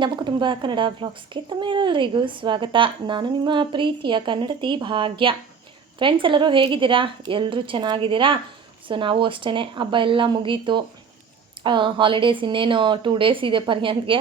ನಮ್ಮ ಕುಟುಂಬ ಕನ್ನಡ ಬ್ಲಾಗ್ಸ್ಗೆ ತಮ್ಮೆಲ್ಲರಿಗೂ ಸ್ವಾಗತ. ನಾನು ನಿಮ್ಮ ಪ್ರೀತಿಯ ಕನ್ನಡತಿ ಭಾಗ್ಯ. ಫ್ರೆಂಡ್ಸ್ ಎಲ್ಲರೂ ಹೇಗಿದ್ದೀರಾ? ಎಲ್ಲರೂ ಚೆನ್ನಾಗಿದ್ದೀರಾ? ಸೊ ನಾವು ಅಷ್ಟೇ ಹಬ್ಬ ಎಲ್ಲ ಮುಗೀತು. ಹಾಲಿಡೇಸ್ ಇನ್ನೇನು ಟೂ ಡೇಸ್ ಇದೆ ಪರ್ಯಂತ್ಗೆ.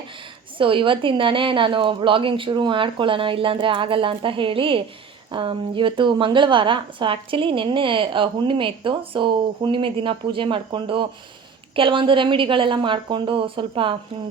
ಸೊ ಇವತ್ತಿಂದಾನೇ ನಾನು ವ್ಲಾಗಿಂಗ್ ಶುರು ಮಾಡ್ಕೊಳ್ಳೋಣ, ಇಲ್ಲಾಂದರೆ ಆಗಲ್ಲ ಅಂತ ಹೇಳಿ ಇವತ್ತು ಮಂಗಳವಾರ. ಸೊ ಆ್ಯಕ್ಚುಲಿ ನಿನ್ನೆ ಹುಣ್ಣಿಮೆ ಇತ್ತು. ಸೊ ಹುಣ್ಣಿಮೆ ದಿನ ಪೂಜೆ ಮಾಡಿಕೊಂಡು ಕೆಲವೊಂದು ರೆಮಿಡಿಗಳೆಲ್ಲ ಮಾಡಿಕೊಂಡು ಸ್ವಲ್ಪ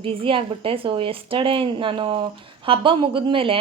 ಬ್ಯುಸಿ ಆಗಿಬಿಟ್ಟೆ. ಸೊ ಎಸ್ಟರ್ಡೇ ನಾನು ಹಬ್ಬ ಮುಗಿದ್ಮೇಲೆ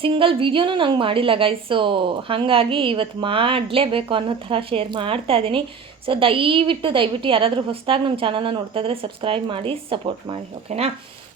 ಸಿಂಗಲ್ ವೀಡಿಯೋನೂ ನಂಗೆ ಮಾಡಿಲ್ಲ ಗೈಸ್ ಸೊ ಹಾಗಾಗಿ ಇವತ್ತು ಮಾಡಲೇಬೇಕು ಅನ್ನೋ ಥರ ಶೇರ್ ಮಾಡ್ತಾ ಇದ್ದೀನಿ ಸೊ ದಯವಿಟ್ಟು ದಯವಿಟ್ಟು ಯಾರಾದರೂ ಹೊಸದಾಗಿ ನಮ್ಮ ಚಾನಲ್ನ ನೋಡ್ತಾ ಇದ್ರೆ ಸಬ್ಸ್ಕ್ರೈಬ್ ಮಾಡಿ ಸಪೋರ್ಟ್ ಮಾಡಿ ಓಕೆನಾ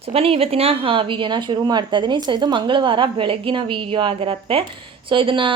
ಸೊ ಬನ್ನಿ, ಇವತ್ತಿನ ವೀಡಿಯೋನ ಶುರು ಮಾಡ್ತಾ ಇದ್ದೀನಿ ಸೊ ಇದು ಮಂಗಳವಾರ ಬೆಳಗ್ಗಿನ ವೀಡಿಯೋ ಆಗಿರುತ್ತೆ. ಸೊ ಇದನ್ನು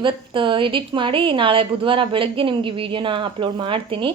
ಇವತ್ತು ಎಡಿಟ್ ಮಾಡಿ ನಾಳೆ ಬುಧವಾರ ಬೆಳಗ್ಗೆ ನಿಮಗೆ ವೀಡಿಯೋನ ಅಪ್ಲೋಡ್ ಮಾಡ್ತೀನಿ.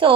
ಸೊ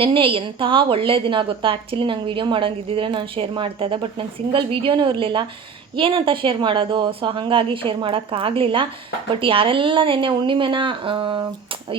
ನಿನ್ನೆ ಎಂಥ ಒಳ್ಳೆ ದಿನ ಗೊತ್ತಾ? ಆ್ಯಕ್ಚುಲಿ ನಂಗೆ ವೀಡಿಯೋ ಮಾಡೋಂಗಿದ್ದಿದ್ರೆ ನಾನು ಶೇರ್ ಮಾಡ್ತಾ ಇದ್ದೆ ಬಟ್ ನಂಗೆ ಸಿಂಗಲ್ ವೀಡಿಯೋನೂ ಇರಲಿಲ್ಲ. ಏನಂತ ಶೇರ್ ಮಾಡೋದು? ಸೊ ಹಾಗಾಗಿ ಶೇರ್ ಮಾಡೋಕ್ಕಾಗಲಿಲ್ಲ ಬಟ್ ಯಾರೆಲ್ಲ ನಿನ್ನೆ ಹುಣ್ಣಿಮೆನ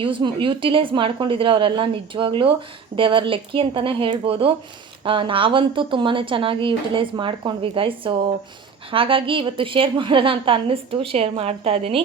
ಯೂಸ್ ಯೂಟಿಲೈಸ್ ಮಾಡ್ಕೊಂಡಿದ್ರೆ ಅವರೆಲ್ಲ ನಿಜವಾಗ್ಲೂ ದೇವರ ಲೆಕ್ಕಿ ಅಂತಲೇ ಹೇಳ್ಬೋದು. ನಾವಂತೂ ತುಂಬಾ ಚೆನ್ನಾಗಿ ಯುಟಿಲೈಸ್ ಮಾಡ್ಕೊಂಡ್ವಿ ಗೈಸ್ ಸೊ ಹಾಗಾಗಿ ಇವತ್ತು ಶೇರ್ ಮಾಡೋಣ ಅಂತ ಅನ್ನಿಸ್ತು ಶೇರ್ ಮಾಡ್ತಾ ಇದ್ದೀನಿ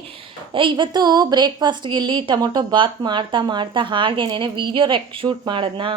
ಇವತ್ತು ಬ್ರೇಕ್ಫಾಸ್ಟ್ಗೆ ಇಲ್ಲಿ ಟೊಮೊಟೊ ಬಾತ್ ಮಾಡ್ತಾ ಮಾಡ್ತಾ ಹಾಗೇನೇ ವೀಡಿಯೋ ರೆಕ್ ಶೂಟ್ ಮಾಡೋದನ್ನ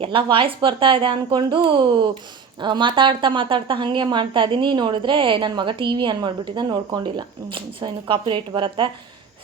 ಎಲ್ಲ ವಾಯ್ಸ್ ಬರ್ತಾ ಇದೆ ಅಂದ್ಕೊಂಡು ಮಾತಾಡ್ತಾ ಮಾತಾಡ್ತಾ ಹಾಗೆ ಮಾಡ್ತಾ ಇದ್ದೀನಿ ನೋಡಿದ್ರೆ ನನ್ನ ಮಗ ಟಿ ವಿ ಆನ್ ಮಾಡಿಬಿಟ್ಟಿದ್ದ ನೋಡ್ಕೊಂಡಿಲ್ಲ. ಸೊ ಇನ್ನು ಕಾಪಿರೈಟ್ ಬರುತ್ತೆ.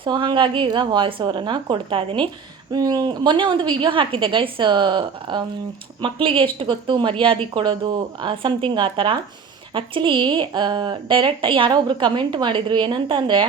ಸೊ ಹಾಗಾಗಿ ಈಗ ವಾಯ್ಸ್ ಓವರನ್ನು ಕೊಡ್ತಾ ಇದ್ದೀನಿ. ಮೊನ್ನೆ ಒಂದು ವಿಡಿಯೋ ಹಾಕಿದ್ದೆ ಗೈಸ್ ಮಕ್ಕಳಿಗೆ ಎಷ್ಟು ಗೊತ್ತು? ಮರ್ಯಾದೆ ಕೊಡೋದು ಸಮಥಿಂಗ್ ಆ ಥರ. ಆ್ಯಕ್ಚುಲಿ ಡೈರೆಕ್ಟ್ ಯಾರೋ ಒಬ್ರು ಕಮೆಂಟ್ ಮಾಡಿದರು. ಏನಂತ ಅಂದರೆ,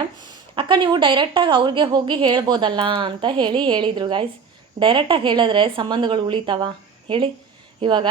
ಅಕ್ಕ, ನೀವು ಡೈರೆಕ್ಟಾಗಿ ಅವ್ರಿಗೆ ಹೋಗಿ ಹೇಳ್ಬೋದಲ್ಲ? ಅಂತ ಹೇಳಿ ಹೇಳಿದರು ಗೈಸ್ ಡೈರೆಕ್ಟಾಗಿ ಹೇಳಿದ್ರೆ ಸಂಬಂಧಗಳು ಉಳಿತಾವ? ಹೇಳಿ. ಇವಾಗ,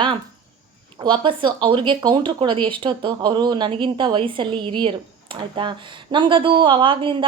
ವಾಪಸ್ಸು ಅವ್ರಿಗೆ ಕೌಂಟ್ರ್ ಕೊಡೋದು ಎಷ್ಟೊತ್ತು? ಅವರು ನನಗಿಂತ ವಯಸ್ಸಲ್ಲಿ ಹಿರಿಯರು. ಆಯಿತಾ? ನಮಗದು ಆವಾಗಲಿಂದ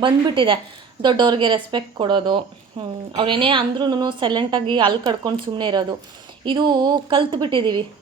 ಬಂದ್ಬಿಟ್ಟಿದೆ. ದೊಡ್ಡವ್ರಿಗೆ ರೆಸ್ಪೆಕ್ಟ್ ಕೊಡೋದು. ಅವ್ರೇನೇ ಅಂದ್ರೂ ಸೈಲೆಂಟಾಗಿ ಅಲ್ಲಿ ಕಡ್ಕೊಂಡು ಸುಮ್ಮನೆ ಇರೋದು. ಇದು ಕಲ್ತು ಬಿಟ್ಟಿದ್ದೀವಿ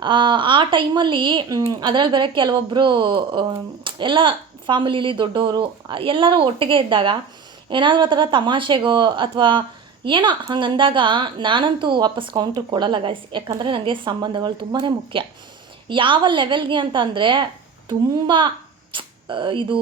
ಆ, ಆ ಟೈಮಲ್ಲಿ ಅದರಲ್ಲಿ ಬೇರೆ ಕೆಲವೊಬ್ಬರು ಎಲ್ಲ ಫ್ಯಾಮಿಲಿಲಿ ದೊಡ್ಡವರು ಎಲ್ಲರೂ ಒಟ್ಟಿಗೆ ಇದ್ದಾಗ ಏನಾದರೂ ಆ ಥರ ತಮಾಷೆಗೋ ಅಥವಾ ಏನೋ ಹಂಗಂದಾಗ ನಾನಂತೂ ವಾಪಸ್ ಕೌಂಟ್ರ್ ಕೊಡಲ್ಲ ಗಾಯ್ಸ್ ಯಾಕಂದರೆ ನನಗೆ ಸಂಬಂಧಗಳು ತುಂಬಾ ಮುಖ್ಯ. ಯಾವ ಲೆವೆಲ್ಗೆ ಅಂತ ಅಂದರೆ ತುಂಬ ಇದು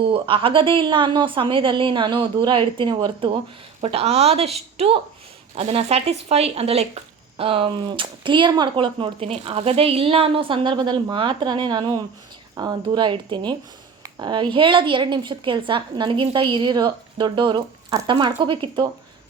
ಆಗದೇ ಇಲ್ಲ ಅನ್ನೋ ಸಮಯದಲ್ಲಿ ನಾನು ದೂರ ಇಡ್ತೀನಿ ಹೊರತು. ಬಟ್ ಆದಷ್ಟು ಅದನ್ನು ಸ್ಯಾಟಿಸ್ಫೈ ಅಂದರೆ ಲೈಕ್ ಕ್ಲಿಯರ್ ಮಾಡ್ಕೊಳ್ಳೋಕೆ ನೋಡ್ತೀನಿ. ಆಗದೇ ಇಲ್ಲ ಅನ್ನೋ ಸಂದರ್ಭದಲ್ಲಿ ಮಾತ್ರ ನಾನು ದೂರ ಇಡ್ತೀನಿ. ಹೇಳೋದು ಎರಡು ನಿಮಿಷದ ಕೆಲಸ. ನನಗಿಂತ ಹಿರಿಯರು, ದೊಡ್ಡವರು ಅರ್ಥ ಮಾಡ್ಕೋಬೇಕಿತ್ತು.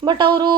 ಬಟ್ ಅವರು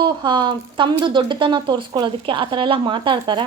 ತಮ್ಮದು ದೊಡ್ಡತನ ತೋರಿಸ್ಕೊಳ್ಳೋದಕ್ಕೆ ಆ ಥರ ಎಲ್ಲ ಮಾತಾಡ್ತಾರೆ.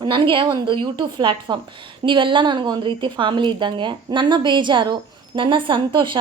ನನಗೆ ಒಂದು ಯೂಟ್ಯೂಬ್ ಪ್ಲ್ಯಾಟ್ಫಾರ್ಮ್ ನೀವೆಲ್ಲ ನನಗೆ ಒಂದು ರೀತಿ ಫ್ಯಾಮಿಲಿ ಇದ್ದಂಗೆ, ನನ್ನ ಬೇಜಾರು, ನನ್ನ ಸಂತೋಷ,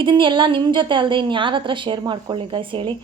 ಇದನ್ನೆಲ್ಲ ನಿಮ್ಮ ಜೊತೆ ಅಲ್ಲದೆ ಇನ್ನು ಯಾರ ಹತ್ರ ಶೇರ್ ಮಾಡ್ಕೊಳ್ಳಿ ಗೈಸ್ ಹೇಳಿ.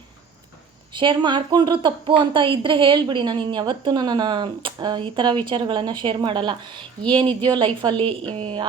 ಶೇರ್ ಮಾಡಿಕೊಂಡ್ರು ತಪ್ಪು ಅಂತ ಇದ್ದರೆ ಹೇಳಿಬಿಡಿ. ನಾನು ಇನ್ನು ಯಾವತ್ತೂ ನನ್ನ ಈ ಥರ ವಿಚಾರಗಳನ್ನು ಶೇರ್ ಮಾಡಲ್ಲ. ಏನಿದೆಯೋ ಲೈಫಲ್ಲಿ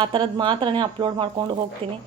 ಆ ಥರದ್ದು ಮಾತ್ರನೇ ಅಪ್ಲೋಡ್ ಮಾಡ್ಕೊಂಡು ಹೋಗ್ತೀನಿ.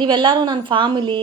ನೀವೆಲ್ಲರೂ ನನ್ನ ಫ್ಯಾಮಿಲಿ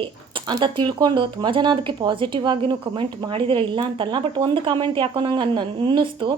ಅಂತ ತಿಳ್ಕೊಂಡು ತುಂಬ ಜನ ಅದಕ್ಕೆ ಪಾಸಿಟಿವ್ ಆಗಿನೂ ಕಮೆಂಟ್ ಮಾಡಿದಿರ ಇಲ್ಲ ಅಂತಲ್ಲ ಬಟ್ ಒಂದು ಕಾಮೆಂಟ್ ಯಾಕೋ ನಂಗೆ ಅನ್ನಿಸ್ತು.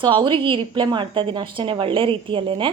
ಸೊ ಅವರಿಗೆ ರಿಪ್ಲೈ ಮಾಡ್ತಾ ಇದ್ದೀನಿ. ಅಷ್ಟೇ ಒಳ್ಳೆ ರೀತಿಯಲ್ಲೇ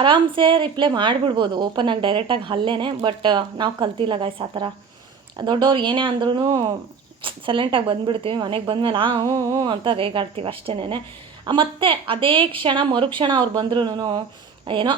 ಆರಾಮ್ಸೆ ರಿಪ್ಲೈ ಮಾಡಿಬಿಡ್ಬೋದು. ಓಪನಾಗಿ ಡೈರೆಕ್ಟಾಗಿ ಅಲ್ಲೇ ಬಟ್ ನಾವು ಕಲ್ತಿಲ್ಲ ಗಾಯ್ಸ್ ಆ ಥರ. ದೊಡ್ಡವ್ರು ಏನೇ ಅಂದ್ರೂ ಸೈಲೆಂಟಾಗಿ ಬಂದುಬಿಡ್ತೀವಿ. ಮನೆಗೆ ಬಂದಮೇಲೆ, ಆ ಹ್ಞೂ ಹ್ಞೂ ಅಂತ ರೇಗಾಡ್ತೀವಿ ಅಷ್ಟೇನೆ ಮತ್ತು ಅದೇ ಕ್ಷಣ, ಮರುಕ್ಷಣ ಅವ್ರು ಬಂದ್ರೂ ಏನೋ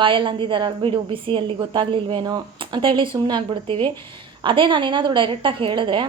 ಬಾಯಲ್ಲಿ ಅಂದಿದ್ದಾರೆ ಬಿಡು, ಬಿಸಿಯಲ್ಲಿ ಗೊತ್ತಾಗ್ಲಿಲ್ವೇನೋ ಅಂತ ಹೇಳಿ ಸುಮ್ಮನೆ ಆಗ್ಬಿಡ್ತೀವಿ. ಅದೇ ನಾನು ಏನಾದರೂ ಡೈರೆಕ್ಟಾಗಿ ಹೇಳಿದ್ರೆ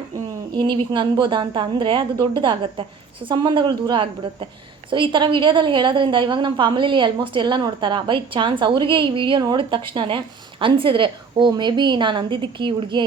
ನೀವು ಹಿಂಗೆ ಅನ್ಬೋದಾ ಅಂತ ಅಂದರೆ ಅದು ದೊಡ್ಡದಾಗುತ್ತೆ. ಸೊ ಸಂಬಂಧಗಳು ದೂರ ಆಗಿಬಿಡುತ್ತೆ. ಸೊ ಈ ಥರ ವಿಡಿಯೋದಲ್ಲಿ ಹೇಳೋದ್ರಿಂದ ಇವಾಗ ನಮ್ಮ ಫ್ಯಾಮಿಲಿಲಿ ಆಲ್ಮೋಸ್ಟ್ ಎಲ್ಲ ನೋಡ್ತಾರೆ? ಬೈ ಚಾನ್ಸ್ ಅವರಿಗೆ ಈ ವಿಡಿಯೋ ನೋಡಿದ ತಕ್ಷಣವೇ ಅನಿಸಿದ್ರೆ, ಓ, ಮೇ ಬಿ ನಾನು ಅಂದಿದ್ದಕ್ಕೆ ಈ ಹುಡುಗಿ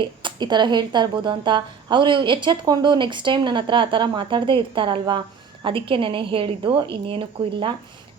ಈ ಥರ ಹೇಳ್ತಾ ಇರ್ಬೋದು ಅಂತ ಅವರು ಎಚ್ಚೆತ್ಕೊಂಡು ನೆಕ್ಸ್ಟ್ ಟೈಮ್ ನನ್ನ ಹತ್ರ ಆ ಥರ ಮಾತಾಡದೇ ಇರ್ತಾರಲ್ವಾ? ಅದಕ್ಕೆ ನೆನೆ ಹೇಳಿದ್ದು, ಇನ್ನೇನಕ್ಕೂ ಇಲ್ಲ.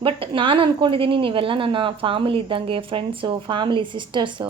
ಬಟ್ ನಾನು ಅಂದ್ಕೊಂಡಿದ್ದೀನಿ ನೀವೆಲ್ಲ ನನ್ನ ಫ್ಯಾಮಿಲಿ ಇದ್ದಂಗೆ ಫ್ರೆಂಡ್ಸು ಫ್ಯಾಮಿಲಿ ಸಿಸ್ಟರ್ಸು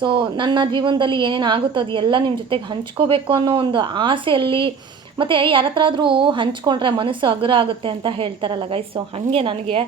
ಸೊ ನನ್ನ ಜೀವನದಲ್ಲಿ ಏನೇನು ಆಗುತ್ತೋ ಅದು ಎಲ್ಲ ನಿಮ್ಮ ಜೊತೆಗೆ ಹಂಚ್ಕೋಬೇಕು ಅನ್ನೋ ಒಂದು ಆಸೆಯಲ್ಲಿ ಮತ್ತು ಯಾರ ಹತ್ರ ಆದರೂ ಹಂಚ್ಕೊಂಡ್ರೆ ಮನಸ್ಸು ಅಗ್ರ ಆಗುತ್ತೆ ಅಂತ ಹೇಳ್ತಾರಲ್ಲ ಗೈಸ್ ಸೊ ಹಾಗೆ ನನಗೆ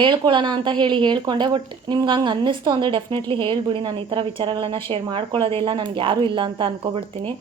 ಹೇಳ್ಕೊಳ್ಳೋಣ ಅಂತ ಹೇಳಿ ಹೇಳ್ಕೊಂಡೆ. ಬಟ್ ನಿಮ್ಗೆ ಹಂಗೆ ಅನ್ನಿಸ್ತು ಅಂದರೆ ಡೆಫಿನೆಟ್ಲಿ ಹೇಳಿಬಿಡಿ. ನಾನು ಈ ಥರ ವಿಚಾರಗಳನ್ನು ಶೇರ್ ಮಾಡ್ಕೊಳ್ಳೋದೇ ಇಲ್ಲ. ನನಗೆ ಯಾರೂ ಇಲ್ಲ ಅಂತ ಅಂದ್ಕೊಬಿಡ್ತೀನಿ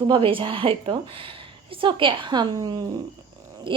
ತುಂಬ ಬೇಜಾರಾಯಿತು. ಇಟ್ಸ್ ಓಕೆ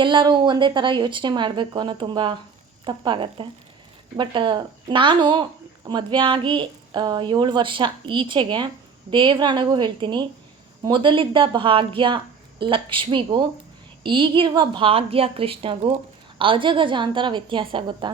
ಎಲ್ಲರೂ ಒಂದೇ ಥರ ಯೋಚನೆ ಮಾಡಬೇಕು ಅನ್ನೋ ತುಂಬ ತಪ್ಪಾಗತ್ತೆ. ಬಟ್ ನಾನು ಮದುವೆ ಆಗಿ ಏಳು ವರ್ಷ ಈಚೆಗೆ ದೇವ್ರಾಣಗೂ ಹೇಳ್ತೀನಿ. ಮೊದಲಿದ್ದ ಭಾಗ್ಯ ಲಕ್ಷ್ಮಿಗೂ, ಈಗಿರುವ ಭಾಗ್ಯ ಕೃಷ್ಣಗೂ ಅಜಗಜಾಂತರ ವ್ಯತ್ಯಾಸ ಗೊತ್ತಾ?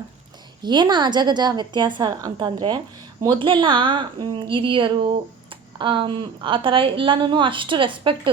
ಏನು ಅಜಗಜ ವ್ಯತ್ಯಾಸ ಅಂತಂದರೆ, ಮೊದಲೆಲ್ಲ ಹಿರಿಯರು ಆ ಥರ ಎಲ್ಲನೂ ಅಷ್ಟು ರೆಸ್ಪೆಕ್ಟ್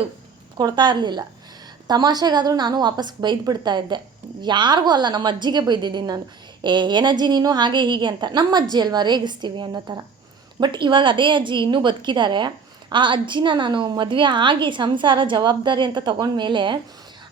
ಕೊಡ್ತಾ ಇರಲಿಲ್ಲ. ತಮಾಷೆಗಾದರೂ ನಾನು ವಾಪಸ್ ಬೈದು ಬಿಡ್ತಾ ಇದ್ದೆ. ಯಾರಿಗೂ ಅಲ್ಲ, ನಮ್ಮ ಅಜ್ಜಿಗೆ ಬೈದಿದ್ದೀನಿ ನಾನು. ಏ ಏನಜ್ಜಿ ನೀನು? ಹಾಗೆ ಹೀಗೆ ಅಂತ. ನಮ್ಮ ಅಜ್ಜಿ ಅಲ್ವಾ ರೇಗಿಸ್ತೀವಿ ಅನ್ನೋ ಥರ ಬಟ್ ಇವಾಗ ಅದೇ ಅಜ್ಜಿ ಇನ್ನೂ ಬದುಕಿದ್ದಾರೆ ಆ ಅಜ್ಜಿನ ನಾನು ಮದುವೆ ಆಗಿ ಸಂಸಾರ ಜವಾಬ್ದಾರಿ ಅಂತ ತಗೊಂಡ್ಮೇಲೆ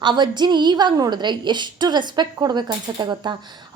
ಆ ಅಜ್ಜಿನ ಇವಾಗ ನೋಡಿದ್ರೆ ಎಷ್ಟು ರೆಸ್ಪೆಕ್ಟ್ ಕೊಡ್ಬೇಕು ಅನ್ಸುತ್ತೆ ಗೊತ್ತಾ?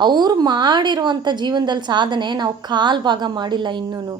ಅವ್ರು ಮಾಡಿರುವಂಥ ಜೀವನದಲ್ಲಿ ಸಾಧನೆ ನಾವು ಕಾಲು ಭಾಗ ಮಾಡಿಲ್ಲ ಇನ್ನೂ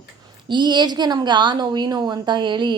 ಈ ಏಜ್ಗೆ ನಮಗೆ ಆ ನೋವು, ಈ ನೋವು ಅಂತ ಹೇಳಿ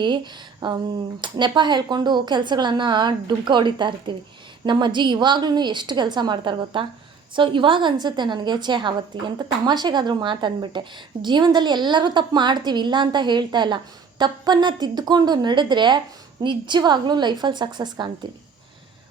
ನೆಪ ಹೇಳ್ಕೊಂಡು ಕೆಲಸಗಳನ್ನು ಡುಮ್ಕ ಹೊಡಿತಾ ಇರ್ತೀವಿ. ನಮ್ಮ ಅಜ್ಜಿ ಇವಾಗ್ಲೂ ಎಷ್ಟು ಕೆಲಸ ಮಾಡ್ತಾರೆ ಗೊತ್ತಾ? ಸೊ ಇವಾಗ ಅನಿಸುತ್ತೆ ನನಗೆ, ಛೇ ಹಾವತ್ತಿ ಅಂತ ತಮಾಷೆಗಾದರೂ ಮಾತನ್ಬಿಟ್ಟೆ ಜೀವನದಲ್ಲಿ ಎಲ್ಲರೂ ತಪ್ಪು ಮಾಡ್ತೀವಿ, ಇಲ್ಲ ಅಂತ ಹೇಳ್ತಾ ಇಲ್ಲ. ತಪ್ಪನ್ನು ತಿದ್ದುಕೊಂಡು ನಡೆದ್ರೆ ನಿಜವಾಗ್ಲೂ ಲೈಫಲ್ಲಿ ಸಕ್ಸಸ್ ಕಾಣ್ತೀವಿ.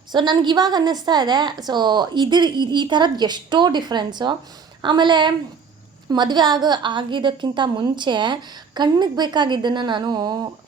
ಸೊ ನನಗೆ ಇವಾಗ ಅನ್ನಿಸ್ತಾ ಇದೆ. ಸೊ ಇದ್ರ ಈ- ಈ ಥರದ್ದು ಎಷ್ಟೋ ಡಿಫ್ರೆನ್ಸು ಆಮೇಲೆ, ಮದುವೆ ಆಗ, ಆಗಿದ್ದಕ್ಕಿಂತ ಮುಂಚೆ ಕಣ್ಣಿಗೆ ಬೇಕಾಗಿದ್ದನ್ನು ನಾನು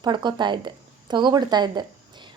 ಪಡ್ಕೋತಾ ಇದ್ದೆ, ತೊಗೊಬಿಡ್ತಾ ಇದ್ದೆ.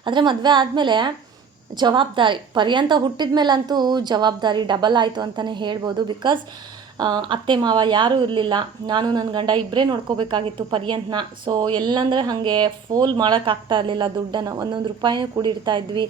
ಆದರೆ ಮದುವೆ ಆದಮೇಲೆ ಜವಾಬ್ದಾರಿ, ಪರ್ಯಂತ ಹುಟ್ಟಿದ ಮೇಲಂತೂ ಜವಾಬ್ದಾರಿ ಡಬಲ್ ಆಯಿತು ಅಂತಲೇ ಹೇಳ್ಬೋದು. ಬಿಕಾಸ್ ಅತ್ತೆ ಮಾವ ಯಾರೂ ಇರಲಿಲ್ಲ. ನಾನು ನನ್ನ ಗಂಡ ಇಬ್ಬರೇ ನೋಡ್ಕೋಬೇಕಾಗಿತ್ತು ಪರ್ಯಂತನ. ಸೊ ಎಲ್ಲಂದರೆ ಹಾಗೆ ಫೋಲ್ ಮಾಡೋಕ್ಕಾಗ್ತಾ ಇರಲಿಲ್ಲ ದುಡ್ಡನ್ನು. ಒಂದೊಂದು ರೂಪಾಯಿನೂ ಕೂಡಿಡ್ತಾ ಇದ್ವಿ.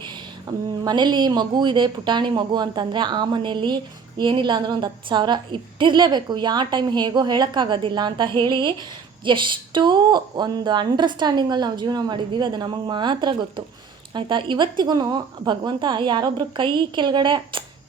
ಮನೇಲಿ ಮಗು ಇದೆ, ಪುಟಾಣಿ ಮಗು ಅಂತಂದರೆ ಆ ಮನೆಯಲ್ಲಿ ಏನಿಲ್ಲ ಅಂದ್ರೆ ಒಂದು ಹತ್ತು ಸಾವಿರ ಇಟ್ಟಿರಲೇಬೇಕು. ಯಾವ ಟೈಮ್ ಹೇಗೋ ಹೇಳೋಕ್ಕಾಗೋದಿಲ್ಲ ಅಂತ ಹೇಳಿ ಎಷ್ಟು ಒಂದು ಅಂಡರ್ಸ್ಟ್ಯಾಂಡಿಂಗಲ್ಲಿ ನಾವು ಜೀವನ ಮಾಡಿದ್ದೀವಿ. ಅದು ನಮಗೆ ಮಾತ್ರ ಗೊತ್ತು. ಆಯಿತಾ? ಇವತ್ತಿಗೂ ಭಗವಂತ ಯಾರೊಬ್ಬರು ಕೈ ಕೆಳಗಡೆ,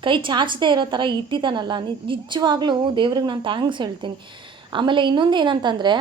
ಕೈ ಚಾಚದೇ ಇರೋ ಥರ ಇಟ್ಟಿದ್ದಾನಲ್ಲ ನಿಜವಾಗ್ಲೂ ದೇವ್ರಿಗೆ ನಾನು ಥ್ಯಾಂಕ್ಸ್ ಹೇಳ್ತೀನಿ. ಆಮೇಲೆ ಇನ್ನೊಂದು ಏನಂತಂದರೆ,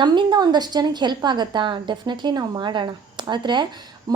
ನಮ್ಮಿಂದ ಒಂದಷ್ಟು ಜನಕ್ಕೆ ಹೆಲ್ಪ್ ಆಗುತ್ತಾ? ಡೆಫಿನೆಟ್ಲಿ ನಾವು ಮಾಡೋಣ. ಆದರೆ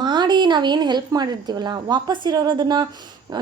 ಮಾಡಿ ನಾವೇನು ಹೆಲ್ಪ್ ಮಾಡಿರ್ತೀವಲ್ಲ, ವಾಪಸ್ ಇರೋರು ಅದನ್ನು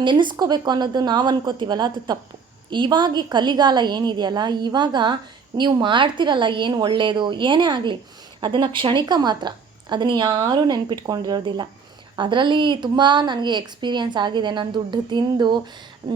ನೆನೆಸ್ಕೋಬೇಕು ಅನ್ನೋದು ನಾವು ಅನ್ಕೋತೀವಲ್ಲ, ಅದು ತಪ್ಪು. ಇವಾಗ ಕಲಿಗಾಲ ಏನಿದೆಯಲ್ಲ, ಇವಾಗ ನೀವು ಮಾಡ್ತಿರಲ್ಲ ಏನು ಒಳ್ಳೆಯದು ಏನೇ ಆಗಲಿ, ಅದನ್ನು ಕ್ಷಣಿಕ ಮಾತ್ರ. ಅದನ್ನು ಯಾರೂ ನೆನ್ಪಿಟ್ಕೊಂಡಿರೋದಿಲ್ಲ. ಅದರಲ್ಲಿ ತುಂಬ ನನಗೆ ಎಕ್ಸ್ಪೀರಿಯನ್ಸ್ ಆಗಿದೆ. ನಾನು ದುಡ್ಡು ತಿಂದು,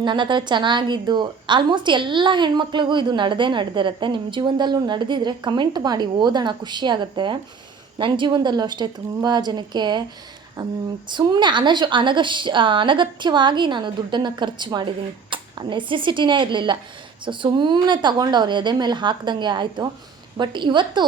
ನನ್ನ ಹತ್ರ ಚೆನ್ನಾಗಿದ್ದು ಆಲ್ಮೋಸ್ಟ್ ಎಲ್ಲ ಹೆಣ್ಮಕ್ಳಿಗೂ ಇದು ನಡೆದೇ ನಡೆದಿರುತ್ತೆ ನಿಮ್ಮ ಜೀವನದಲ್ಲೂ ನಡೆದಿದ್ರೆ ಕಮೆಂಟ್ ಮಾಡಿ ಓದೋಣ ಖುಷಿಯಾಗುತ್ತೆ ನನ್ನ ಜೀವನದಲ್ಲೂ ಅಷ್ಟೇ ತುಂಬ ಜನಕ್ಕೆ ಸುಮ್ಮನೆ ಅನಶ್, ಅನಗಶ್ ಅನಗತ್ಯವಾಗಿ ನಾನು ದುಡ್ಡನ್ನು ಖರ್ಚು ಮಾಡಿದ್ದೀನಿ. ನೆಸೆಸಿಟಿನೇ ಇರಲಿಲ್ಲ. ಸೊ ಸುಮ್ಮನೆ ತಗೊಂಡು ಅವ್ರು ಎದೆ ಮೇಲೆ ಹಾಕ್ದಂಗೆ ಆಯಿತು. ಬಟ್ ಇವತ್ತು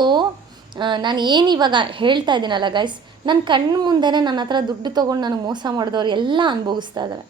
ನಾನು ಏನು ಇವಾಗ ಹೇಳ್ತಾ ಇದ್ದೀನಲ್ಲ ಗೈಸ್ ನನ್ನ ಕಣ್ಣು ಮುಂದೆನೇ ನನ್ನ ಹತ್ರ ದುಡ್ಡು ತೊಗೊಂಡು ನನಗೆ ಮೋಸ ಮಾಡಿದವ್ರು ಎಲ್ಲ ಅನುಭವಿಸ್ತಾ ಇದ್ದಾರೆ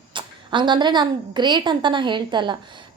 ಹಂಗಂದ್ರೆ ನಾನು ಗ್ರೇಟ್ ಅಂತ ನಾನು ಹೇಳ್ತಾ ಇಲ್ಲ.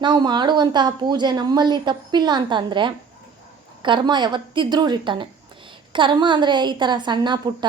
ನಾವು ಮಾಡುವಂತಹ ಪೂಜೆ ನಮ್ಮಲ್ಲಿ ತಪ್ಪಿಲ್ಲ ಅಂತ ಅಂದರೆ ಕರ್ಮ ಯಾವತ್ತಿದ್ರೂ ರಿಟನೆ ಕರ್ಮ ಅಂದರೆ ಈ ಥರ ಸಣ್ಣ ಪುಟ್ಟ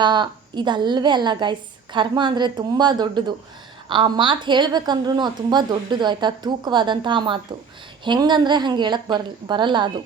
ಇದಲ್ವೇ ಅಲ್ಲ ಗೈಸ್ ಕರ್ಮ ಅಂದರೆ ತುಂಬ ದೊಡ್ಡದು. ಆ ಮಾತು ಹೇಳ್ಬೇಕಂದ್ರೂ ತುಂಬ ದೊಡ್ಡದು ಆಯಿತಾ? ತೂಕವಾದಂತಹ ಮಾತು. ಹೆಂಗಂದರೆ ಹಂಗೆ ಹೇಳಕ್ಕೆ ಬರ್, ಬರಲ್ಲ ಅದು.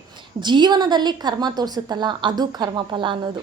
ಜೀವನದಲ್ಲಿ ಕರ್ಮ ತೋರಿಸುತ್ತಲ್ಲ, ಅದು ಕರ್ಮ ಫಲ ಅನ್ನೋದು.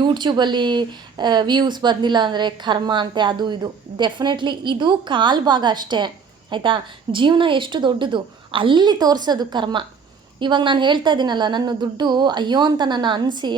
ಯೂಟ್ಯೂಬಲ್ಲಿ ವ್ಯೂಸ್ ಬಂದಿಲ್ಲ ಅಂದರೆ ಕರ್ಮ ಅಂತೆ, ಅದು ಇದು. ಡೆಫಿನೆಟ್ಲಿ ಇದು ಕಾಲು ಭಾಗ ಅಷ್ಟೇ, ಆಯಿತಾ? ಜೀವನ ಎಷ್ಟು ದೊಡ್ಡದು, ಅಲ್ಲಿ ತೋರಿಸೋದು ಕರ್ಮ. ಇವಾಗ ನಾನು ಹೇಳ್ತಾ ಇದ್ದೀನಲ್ಲ, ನನ್ನ ದುಡ್ಡು ಅಯ್ಯೋ ಅಂತ ನನ್ನ ಅನಿಸಿ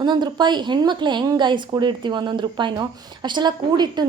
ಒಂದೊಂದು ರೂಪಾಯಿ, ಹೆಣ್ಮಕ್ಳು ಹೆಂಗೆ ಐಸ್ ಕೂಡಿಡ್ತೀವಿ ಒಂದೊಂದು ರೂಪಾಯಿನೂ, ಅಷ್ಟೆಲ್ಲ ಕೂಡಿಟ್ಟು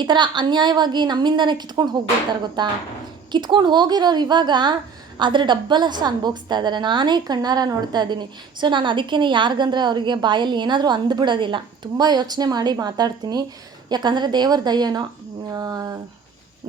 ಈ ಥರ ಅನ್ಯಾಯವಾಗಿ ನಮ್ಮಿಂದನೇ ಕಿತ್ಕೊಂಡು ಹೋಗ್ಬಿಡ್ತಾರೆ ಗೊತ್ತಾ? ಕಿತ್ಕೊಂಡು ಹೋಗಿರೋರು ಇವಾಗ ಅದರ ಡಬ್ಬಲಷ್ಟು ಅನುಭವಿಸ್ತಾ ಇದ್ದಾರೆ ನಾನೇ ಕಣ್ಣಾರ ನೋಡ್ತಾ ಇದ್ದೀನಿ. ಸೊ ನಾನು ಅದಕ್ಕೇ ಯಾರಿಗಂದ್ರೆ ಅವರಿಗೆ ಬಾಯಲ್ಲಿ ಏನಾದರೂ ಅಂದ್ಬಿಡೋದಿಲ್ಲ ತುಂಬ ಯೋಚನೆ ಮಾಡಿ ಮಾತಾಡ್ತೀನಿ. ಯಾಕಂದರೆ ದೇವರ ದಯೆನೋ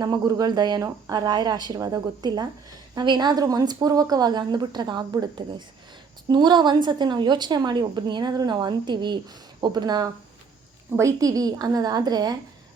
ನಮ್ಮ ಗುರುಗಳ ದಯೆನೋ, ಆ ರಾಯರ ಆಶೀರ್ವಾದ ಗೊತ್ತಿಲ್ಲ. ನಾವೇನಾದರೂ ಮನಸ್ಪೂರ್ವಕವಾಗಿ ಅಂದ್ಬಿಟ್ರೆ ಅದು ಆಗ್ಬಿಡುತ್ತೆ ಗೈಸ್ ನೂರ ಒಂದು ಸತಿ ನಾವು ಯೋಚನೆ ಮಾಡಿ ಒಬ್ರನ್ನ ಏನಾದರೂ ನಾವು ಅಂತೀವಿ ಒಬ್ರನ್ನ ಬೈತೀವಿ ಅನ್ನೋದಾದರೆ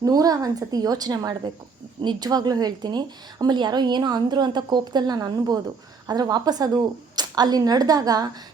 ನೂರ ಒಂದು ಸತಿ ಯೋಚನೆ ಮಾಡಬೇಕು. ನಿಜವಾಗ್ಲೂ ಹೇಳ್ತೀನಿ. ಆಮೇಲೆ ಯಾರೋ ಏನೋ ಅಂದರು ಅಂತ ಕೋಪದಲ್ಲಿ ನಾನು ಅನ್ಬೋದು. ಆದರೆ ವಾಪಸ್ ಅದು ಅಲ್ಲಿ ನಡೆದಾಗ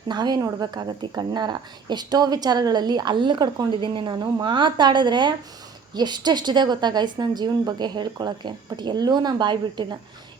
ನಾವೇ ನೋಡಬೇಕಾಗತ್ತೆ ಕಣ್ಣಾರ. ಎಷ್ಟೋ ವಿಚಾರಗಳಲ್ಲಿ ಅಲ್ಲಿ ಕಡ್ಕೊಂಡಿದ್ದೀನಿ ನಾನು. ಮಾತಾಡಿದ್ರೆ ಎಷ್ಟೆಷ್ಟಿದೆ ಗೊತ್ತಾ ಗೈಸ್ ನನ್ನ ಜೀವನ ಬಗ್ಗೆ ಹೇಳ್ಕೊಳ್ಳೋಕ್ಕೆ ಬಟ್ ಎಲ್ಲೋ ನಾನು ಬಾಯಿ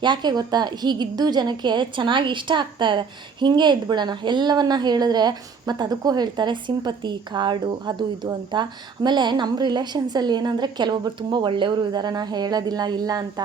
ಯಾಕೆ ಗೊತ್ತಾ? ಹೀಗಿದ್ದು ಜನಕ್ಕೆ ಚೆನ್ನಾಗಿ ಇಷ್ಟ ಆಗ್ತಾ ಇದೆ. ಹೀಗೆ ಇದ್ಬಿಡೋಣ ಎಲ್ಲವನ್ನ ಹೇಳಿದ್ರೆ ಮತ್ತು ಅದಕ್ಕೂ ಹೇಳ್ತಾರೆ ಸಿಂಪತಿ, ಕಾಡು, ಅದು, ಇದು ಅಂತ. ಆಮೇಲೆ ನಮ್ಮ ರಿಲೇಷನ್ಸಲ್ಲಿ ಏನಂದರೆ ಕೆಲವೊಬ್ರು ತುಂಬ ಒಳ್ಳೆಯವರು ಇದ್ದಾರೆ ನಾ ಹೇಳೋದಿಲ್ಲ, ಇಲ್ಲ ಅಂತ.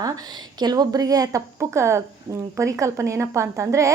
ಕೆಲವೊಬ್ಬರಿಗೆ ತಪ್ಪು ಕ ಪರಿಕಲ್ಪನೆ ಏನಪ್ಪ ಅಂತಂದರೆ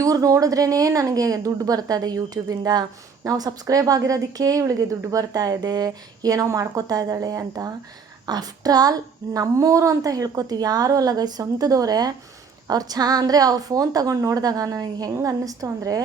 ಇವ್ರು ನೋಡಿದ್ರೇ ನನಗೆ ದುಡ್ಡು ಬರ್ತಾ ಇದೆ ಯೂಟ್ಯೂಬಿಂದ ನಾವು ಸಬ್ಸ್ಕ್ರೈಬ್ ಆಗಿರೋದಕ್ಕೆ ಇವಳಿಗೆ ದುಡ್ಡು ಬರ್ತಾ ಇದೆ. ಏನೋ ಮಾಡ್ಕೋತಾ ಇದ್ದಾಳೆ ಅಂತ. ಆಫ್ಟ್ರ್ ಆಲ್ ನಮ್ಮವರು ಅಂತ ಹೇಳ್ಕೊತೀವಿ. ಯಾರೂ ಅಲ್ಲ ಗೈ ಸ್ವಂತದವರೇ. ಅವ್ರು ಚಾ ಅಂದರೆ ಅವ್ರ ಫೋನ್ ತಗೊಂಡು ನೋಡಿದಾಗ ನನಗೆ ಹೆಂಗೆ ಅನ್ನಿಸ್ತು ಅಂದರೆ,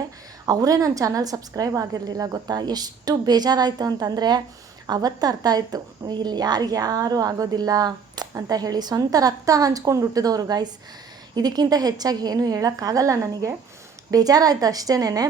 ಅವರೇ ನನ್ನ ಚಾನಲ್ ಸಬ್ಸ್ಕ್ರೈಬ್ ಆಗಿರಲಿಲ್ಲ ಗೊತ್ತಾ? ಎಷ್ಟು ಬೇಜಾರಾಯಿತು ಅಂತಂದರೆ, ಅವತ್ತು ಅರ್ಥ ಆಯಿತು. ಇಲ್ಲಿ ಯಾರಿಗೆ ಯಾರೂ ಆಗೋದಿಲ್ಲ ಅಂತ ಹೇಳಿ ಸ್ವಂತ ರಕ್ತ ಹಂಚ್ಕೊಂಡು ಹುಟ್ಟಿದವರು ಗೈಸ್ ಇದಕ್ಕಿಂತ ಹೆಚ್ಚಾಗಿ ಏನೂ ಹೇಳೋಕ್ಕಾಗಲ್ಲ ನನಗೆ. ಬೇಜಾರಾಯಿತು ಅಷ್ಟೇನೆ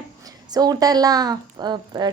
ಸೊ ಊಟ ಎಲ್ಲ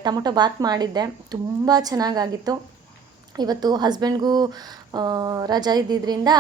ಟೊಮೊಟೊ ಬಾತ್ ಮಾಡಿದ್ದೆ. ತುಂಬ ಚೆನ್ನಾಗಾಗಿತ್ತು. ಇವತ್ತು ಹಸ್ಬೆಂಡ್ಗೂ ರಜಾ ಇದ್ದಿದ್ದರಿಂದ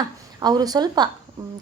ಅವರು ಸ್ವಲ್ಪ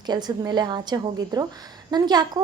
ಕೆಲಸದ ಮೇಲೆ ಆಚೆ ಹೋಗಿದ್ದರು ನನಗೆ ಯಾಕೋ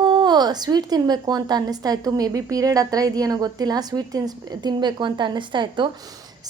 ಸ್ವೀಟ್ ತಿನ್ನಬೇಕು ಅಂತ ಅನ್ನಿಸ್ತಾ ಇತ್ತು. ಮೇ ಬಿ ಪೀರಿಯಡ್ ಹತ್ರ ಇದೆಯೇನೋ ಗೊತ್ತಿಲ್ಲ. ಸ್ವೀಟ್ ತಿನ್ಸ್ ತಿನ್ನಬೇಕು ಅಂತ ಅನ್ನಿಸ್ತಾ ಇತ್ತು.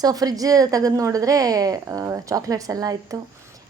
ಸೊ ಫ್ರಿಜ್ ತೆಗೆದು ನೋಡಿದ್ರೆ ಚಾಕ್ಲೇಟ್ಸ್ ಎಲ್ಲ ಇತ್ತು.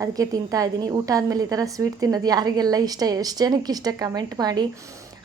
ಅದಕ್ಕೆ ತಿಂತಾ ಇದ್ದೀನಿ. ಊಟ ಆದಮೇಲೆ ಈ ಥರ ಸ್ವೀಟ್ ತಿನ್ನೋದು ಯಾರಿಗೆಲ್ಲ ಇಷ್ಟ, ಎಷ್ಟು ಜನಕ್ಕೆ ಇಷ್ಟ, ಕಮೆಂಟ್ ಮಾಡಿ.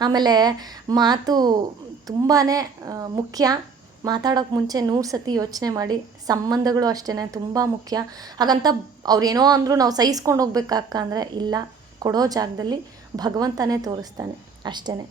ಆಮೇಲೆ ಮಾತು ತುಂಬಾ ಮುಖ್ಯ. ಮಾತಾಡೋಕೆ ಮುಂಚೆ ನೂರು ಸತಿ ಯೋಚನೆ ಮಾಡಿ, ಸಂಬಂಧಗಳು ಅಷ್ಟೇ ತುಂಬ ಮುಖ್ಯ. ಹಾಗಂತ ಅವ್ರೇನೋ ಅಂದರೂ ನಾವು ಸಹಿಸ್ಕೊಂಡು ಹೋಗ್ಬೇಕಾಕ್ಕ ಅಂದರೆ ಇಲ್ಲ, ಕೊಡೋ ಜಾಗದಲ್ಲಿ ಭಗವಂತನೇ ತೋರಿಸ್ತಾನೆ ಅಷ್ಟೇ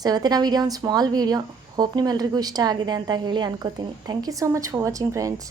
ಸೊ ಇವತ್ತಿನ ವೀಡಿಯೋ ಒಂದು ಸ್ಮಾಲ್ ವೀಡಿಯೋ ಹೋಪ್ ನಿಮ್ಮೆಲ್ರಿಗೂ ಇಷ್ಟ ಆಗಿದೆ ಅಂತ ಹೇಳಿ ಅನ್ಕೋತೀನಿ. Thank you so much for watching friends